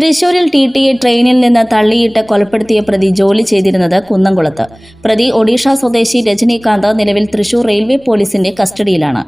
തൃശൂരിൽ ടി ടിയെ ട്രെയിനിൽ നിന്ന് തള്ളിയിട്ട് കൊലപ്പെടുത്തിയ പ്രതി ജോലി ചെയ്തിരുന്നത് കുന്നംകുളത്ത്. പ്രതി ഒഡീഷ സ്വദേശി രജനീകാന്ത് നിലവിൽ തൃശൂർ റെയിൽവേ പോലീസിന്റെ കസ്റ്റഡിയിലാണ്.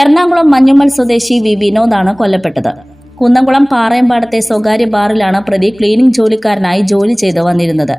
എറണാകുളം മഞ്ഞുമ്മൽ സ്വദേശി വി വിനോദാണ് കൊല്ലപ്പെട്ടത്. കുന്നംകുളം പാറയമ്പാടത്തെ സ്വകാര്യ ബാറിലാണ് പ്രതി ക്ലീനിംഗ് ജോലിക്കാരനായി ജോലി ചെയ്ത് വന്നിരുന്നത്.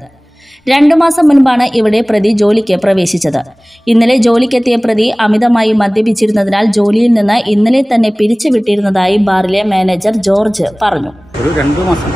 രണ്ടു മാസം മുൻപാണ് ഇവിടെ പ്രതി ജോലിക്ക് പ്രവേശിച്ചത്. ഇന്നലെ ജോലിക്കെത്തിയ പ്രതി അമിതമായി മദ്യപിച്ചിരുന്നതിനാൽ ജോലിയിൽ നിന്ന് ഇന്നലെ തന്നെ പിരിച്ചുവിട്ടിരുന്നതായി ബാറിലെ മാനേജർ ജോർജ് പറഞ്ഞു. ഒരു രണ്ട് മാസം.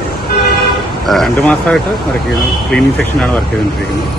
രണ്ട് മാസമായിട്ട് വർക്ക് ചെയ്യുന്നു. ക്ലീനിങ് സെക്ഷനാണ് വർക്ക് ചെയ്തുകൊണ്ടിരിക്കുന്നത്.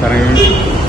കാരണം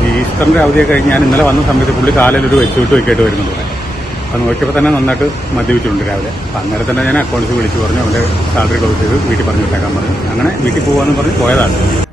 ഈ ഈസ്റ്ററിന്റെ അവധിയൊക്കെ കഴിഞ്ഞ് ഞാൻ ഇന്നലെ വന്ന സമയത്ത് പുള്ളി കാലിൽ ഒരു വെച്ചുവിട്ട് വെക്കായിട്ട് വരുന്നുണ്ട് പോലെ അപ്പം നോക്കിയപ്പോൾ തന്നെ നന്നായിട്ട് മദ്യപിച്ചിട്ടുണ്ട് രാവിലെ. അപ്പം അന്നേരം തന്നെ ഞാൻ അക്കൗണ്ട്സ് വിളിച്ച് പറഞ്ഞു അവന്റെ സാലറി ക്ലോസ് ചെയ്ത് വീട്ടിൽ പറഞ്ഞു വിട്ടേക്കാൻ പറഞ്ഞു. അങ്ങനെ വീട്ടിൽ പോകാമെന്ന് പറഞ്ഞ് പോയതാണ്.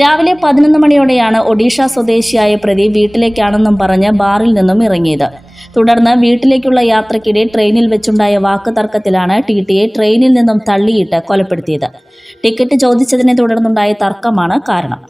രാവിലെ പതിനൊന്ന് മണിയോടെയാണ് ഒഡീഷ സ്വദേശിയായ പ്രതി വീട്ടിലേക്കാണെന്നും പറഞ്ഞ് ബാറിൽ നിന്നും ഇറങ്ങിയത്. തുടർന്ന് വീട്ടിലേക്കുള്ള യാത്രക്കിടെ ട്രെയിനിൽ വെച്ചുണ്ടായ വാക്കുതർക്കത്തിലാണ് ടി ടിയെ ട്രെയിനിൽ നിന്നും തള്ളിയിട്ട് കൊലപ്പെടുത്തിയത്. ടിക്കറ്റ് ചോദിച്ചതിനെ തുടർന്നുണ്ടായ തർക്കമാണ് കാരണം.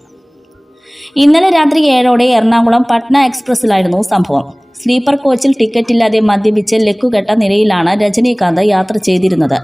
ഇന്നലെ രാത്രി ഏഴോടെ എറണാകുളം പട്ന എക്സ്പ്രസിലായിരുന്നു സംഭവം. സ്ലീപ്പർ കോച്ചിൽ ടിക്കറ്റ് ഇല്ലാതെ മദ്യപിച്ച് ലക്കുകെട്ട നിലയിലാണ് രജനീകാന്ത് യാത്ര ചെയ്തിരുന്നത്.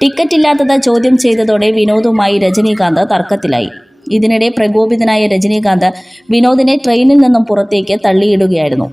ടിക്കറ്റ് ഇല്ലാത്തത് ചോദ്യം ചെയ്തതോടെ വിനോദുമായി രജനീകാന്ത് തർക്കത്തിലായി. ഇതിനിടെ പ്രകോപിതനായ രജനീകാന്ത് വിനോദിനെ ട്രെയിനിൽ നിന്നും പുറത്തേക്ക് തള്ളിയിടുകയായിരുന്നു.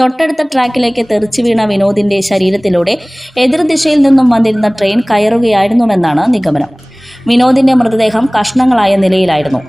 തൊട്ടടുത്ത ട്രാക്കിലേക്ക് തെറിച്ചു വീണ വിനോദിന്റെ ശരീരത്തിലൂടെ എതിർദിശയിൽ നിന്നും വന്നിരുന്ന ട്രെയിൻ കയറുകയായിരുന്നുവെന്നാണ് നിഗമനം. വിനോദിന്റെ മൃതദേഹം കഷ്ണങ്ങളായ നിലയിലായിരുന്നു.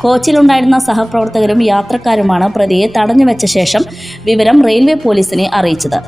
കോച്ചിലുണ്ടായിരുന്ന സഹപ്രവർത്തകരും യാത്രക്കാരുമാണ് പ്രതിയെ തടഞ്ഞു വെച്ച ശേഷം വിവരം റെയിൽവേ പോലീസിനെ അറിയിച്ചത്.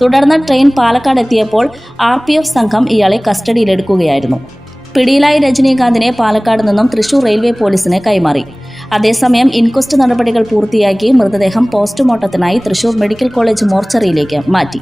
തുടർന്ന് ട്രെയിൻ പാലക്കാട് എത്തിയപ്പോൾ ആർ സംഘം ഇയാളെ കസ്റ്റഡിയിലെടുക്കുകയായിരുന്നു. പിടിയിലായ രജനീകാന്തിനെ പാലക്കാട് നിന്നും തൃശൂർ റെയിൽവേ പോലീസിന് കൈമാറി. അതേസമയം ഇൻക്വസ്റ്റ് നടപടികൾ പൂർത്തിയാക്കി മൃതദേഹം പോസ്റ്റ്മോർട്ടത്തിനായി തൃശൂർ മെഡിക്കൽ കോളേജ് മോർച്ചറിയിലേക്ക് മാറ്റി.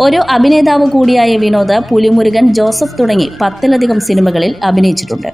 ഒരു അഭിനേതാവ് കൂടിയായ വിനോദ് പുലിമുരുകൻ ജോസഫ് തുടങ്ങി പത്തിലധികം സിനിമകളിൽ അഭിനയിച്ചിട്ടുണ്ട്.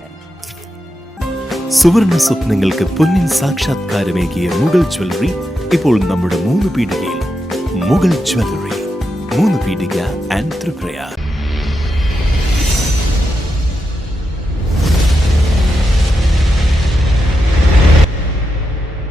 സുവർണ സ്വപ്നങ്ങൾക്ക് പൊന്നിൻ സാക്ഷാത്കാരമേകിയ മുഗൾ ജ്വല്ലറി ഇപ്പോൾ നമ്മുടെ മൂന്ന് പീടികയിൽ. മുഗൾ ജ്വല്ലറി മൂന്ന് പീടിക ആൻഡ് ത്രിപുരയാർ.